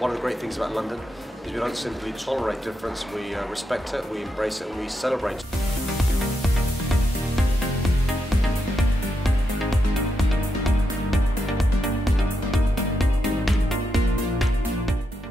One of the great things about London is we don't simply tolerate difference, we uh, respect it, we embrace it, and we celebrate.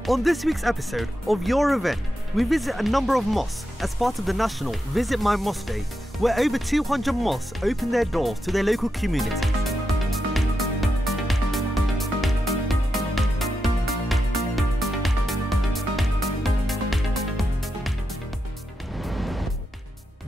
On this week's episode of Your Event, we visit a number of mosques as part of the national Visit My Mosque Day, where over 200 mosques open their doors to their local communities.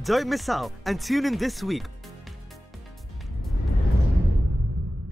Don't miss out and tune in this week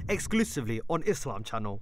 exclusively on Islam Channel.